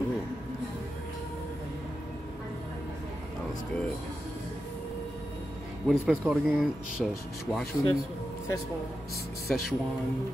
Ooh. That was good. What is this place called again? Sh- Szechuan. Szechuan.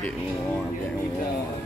Getting warm, getting warm.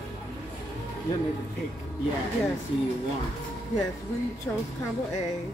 You made the pick. Yeah, Yes. see you want. Yes, we chose combo A,